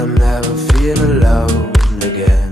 I'll never feel alone again.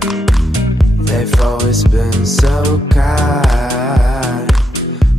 They've always been so kind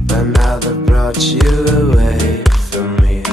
But now they brought you away from me.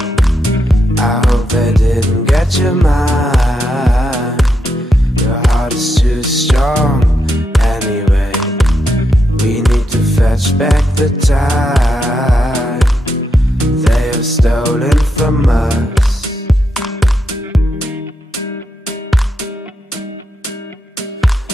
I hope they didn't get your mind. Your heart is too strong anyway. We need to fetch back the time.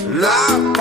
Love.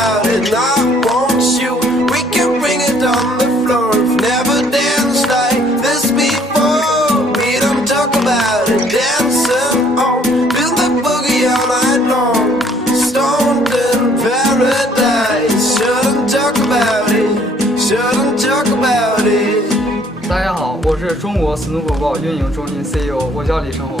好，我是中国斯诺克报运营中心 CEO，我叫李成红。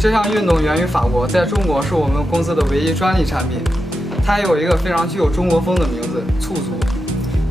这项运动源于法国，在中国是我们公司的唯一专利产品。它有一个非常具有中国风的名字——簇足。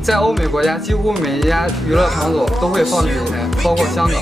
在欧美国家，几乎每一家娱乐场所都会放置一台，包括香港，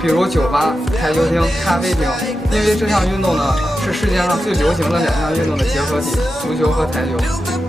比如酒吧、台球厅、咖啡厅。因为这项运动呢，是世界上最流行的两项运动的结合体——足球和台球。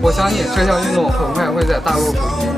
我相信这项运动很快会在大陆普及。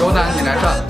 有胆你来战！